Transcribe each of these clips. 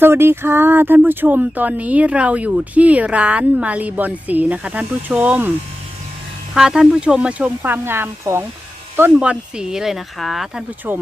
สวัสดีค่ะ ท่านผู้ชมตอนนี้เราอยู่ที่ร้านมารีบอนสีนะคะ ท่านผู้ชม พาท่านผู้ชมมาชมความงามของต้นบอนสีเลยนะคะ ท่านผู้ชม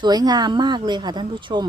สวยงามมากเลยค่ะ ท่านผู้ชม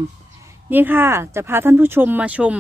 นี่ค่ะ จะพาท่านผู้ชมมาชม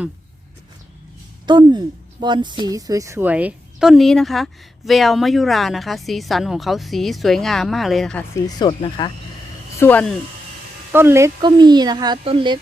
ต้นบอนสีสวยๆต้นนี้นะคะ แววมายุรานะคะ สีสันของเขาสีสวยงามมากเลยนะคะ สีสดนะคะ ส่วนต้นเล็กก็มีนะคะ ต้นเล็ก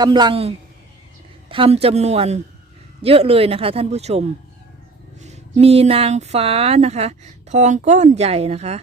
กำลัง ทำจำนวนเยอะเลยนะคะ ท่านผู้ชม มีนางฟ้านะคะ ทองก้อนใหญ่นะคะ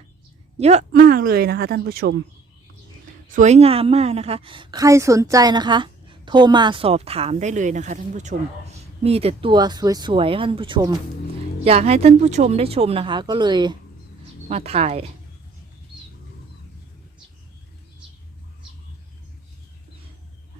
เยอะมากเลยนะคะ ท่านผู้ชม สวยงามมากนะคะ ใครสนใจนะคะ โทรมาสอบถามได้เลยนะคะ ท่านผู้ชม มีแต่ตัวสวยๆท่านผู้ชม อยากให้ท่านผู้ชมได้ชมนะคะ ก็เลยมาถ่าย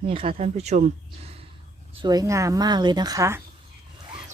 นี่ค่ะท่านผู้ชม สวยงามมากเลยนะคะ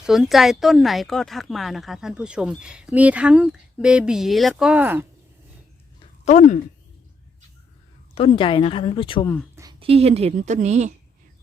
สนใจต้นไหนก็ทักมานะคะ ท่านผู้ชมมีทั้งเบบีแล้วก็ ต้น ต้นใหญ่นะคะ ท่านผู้ชมที่เห็นเห็นต้นนี้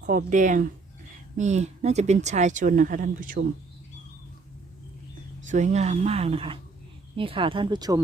ขอบแดง มีน่าจะเป็นชายชนนะคะ ท่านผู้ชม สวยงามมากนะคะ นี่ค่ะท่านผู้ชม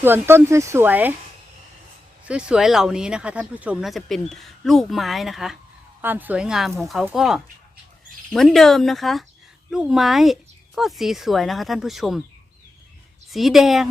ส่วนต้นสวยๆ สวยๆเหล่านี้นะคะ ท่านผู้ชมน่าจะเป็นลูกไม้นะคะ ความสวยงามของเขาก็เหมือนเดิมนะคะ ลูกไม้ก็สีสวยนะคะ ท่านผู้ชม สีแดง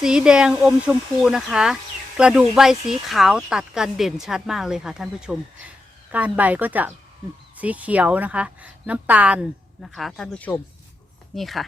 สีแดงอมชมพูนะคะ กระดูกใบสีขาวตัดกันเด่นชัดมากเลยค่ะ ท่านผู้ชม การใบก็จะสีเขียวนะคะ น้ำตาลนะคะ ท่านผู้ชมนี่ค่ะ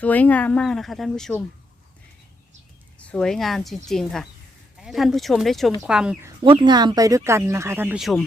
สวยงามมากนะคะ ท่านผู้ชม สวยงามจริง ๆ ค่ะ ท่านผู้ชมได้ชมความงดงามไปด้วยกันนะคะ ท่านผู้ชม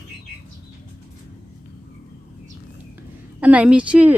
อันไหนมีชื่อ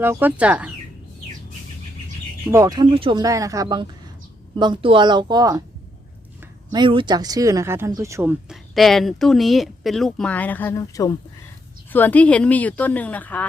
เราก็จะบอกท่านผู้ชมได้นะคะ บางบางตัวเราก็ไม่รู้จักชื่อนะคะ ท่านผู้ชม แต่ตู้นี้เป็นลูกไม้นะคะท่านผู้ชม ส่วนที่เห็นมีอยู่ต้นหนึ่งนะคะ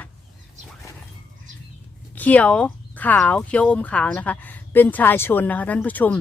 เขียว ขาวเขียวอมขาวนะคะ เป็นชายชนนะคะท่านผู้ชม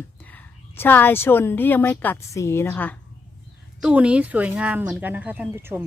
ชายชนที่ยังไม่กัดสีนะคะ ตู้นี้สวยงามเหมือนกันนะคะ ท่านผู้ชม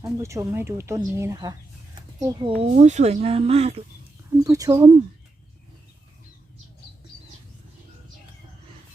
ท่านผู้ชมให้ดูต้นนี้นะคะ โอ้โหสวยงามมากท่านผู้ชม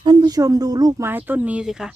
ท่านผู้ชมดูลูกไม้ต้นนี้สิคะ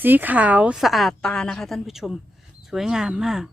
สีขาวสะอาดตานะคะ ท่านผู้ชม สวยงามมาก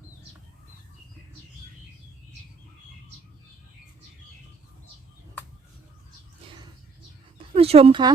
ท่าน ผู้ชมคะ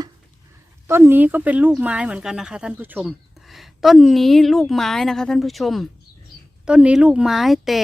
ต้นนี้ก็เป็นลูกไม้เหมือนกันนะคะ ท่านผู้ชม ต้นนี้ลูกไม้นะคะ ท่านผู้ชม ต้นนี้ลูกไม้แต่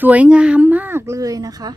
สวยงามมากเลยนะคะ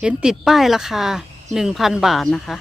เห็นติดป้ายราคาหนึ่งพันบาทนะคะ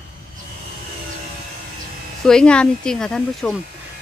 สวยงามจริงๆค่ะท่านผู้ชม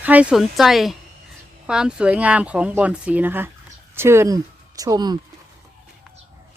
ใครสนใจความสวยงามของบอนสีนะคะ เชิญชม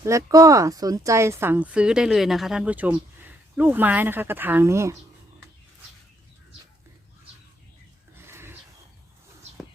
และก็สนใจสั่งซื้อได้เลยนะคะ ท่านผู้ชม ลูกไม้นะคะ กระถางนี้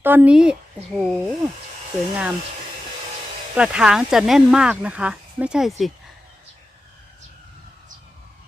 ตอนนี้ โอ้โห สวยงาม กระถางจะแน่นมากนะคะ ไม่ใช่สิ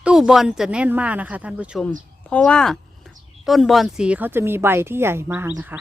ตู้บอลจะแน่นมากนะคะ ท่านผู้ชม เพราะว่าต้นบอลสีเขาจะมีใบที่ใหญ่มากนะคะ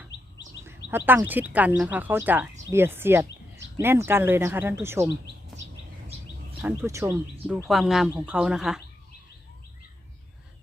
ถ้าตั้งชิดกันนะคะ เขาจะเบียดเสียดแน่นกันเลยนะคะ ท่านผู้ชม ท่านผู้ชมดูความงามของเขานะคะ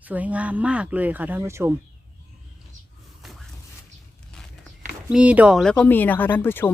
สวยงามมากเลยค่ะท่านผู้ชม มีดอกแล้วก็มีนะคะท่านผู้ชม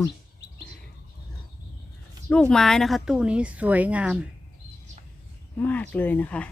ลูกไม้นะคะ ตู้นี้สวยงาม มากเลยนะคะ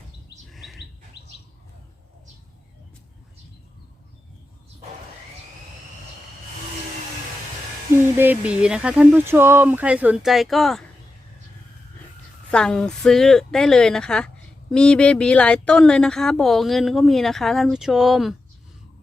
มีเบบีนะคะ ท่านผู้ชมใครสนใจก็สั่งซื้อได้เลยนะคะ มีเบบีหลายต้นเลยนะคะ บ่อเงินก็มีนะคะ ท่านผู้ชม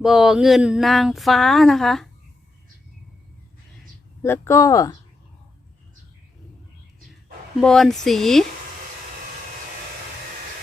บ่อเงินนางฟ้านะคะ แล้วก็ บอนสี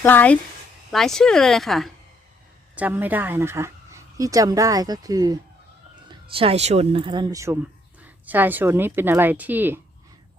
หลายหลายชื่อเลยค่ะจำไม่ได้นะคะ ที่จำได้ก็คือ ชายชนนะคะท่านผู้ชม ชายชนนี้เป็นอะไรที่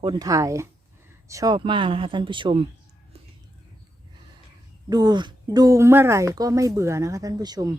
คนถ่ายชอบมากนะคะท่านผู้ชม ดูดูเมื่อไหร่ก็ไม่เบื่อนะคะ ท่านผู้ชม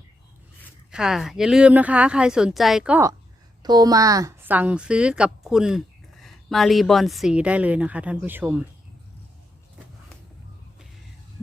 ค่ะ อย่าลืมนะคะ ใครสนใจก็โทรมาสั่งซื้อกับคุณมารีบอลสีได้เลยนะคะ ท่านผู้ชม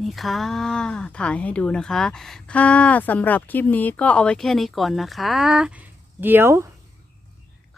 นี่ค่ะ ถ่ายให้ดูนะคะ ค่ะสำหรับคลิปนี้ก็เอาไว้แค่นี้ก่อนนะคะ เดี๋ยว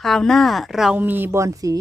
คราวหน้าเรามีบอลสี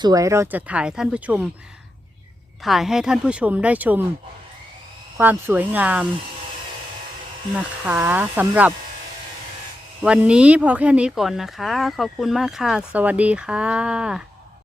สวยๆ เราจะถ่ายท่านผู้ชม ถ่ายให้ท่านผู้ชมได้ชม ความสวยงามนะคะสำหรับ วันนี้พอแค่นี้ก่อนนะคะ ขอบคุณมากค่ะ สวัสดีค่ะ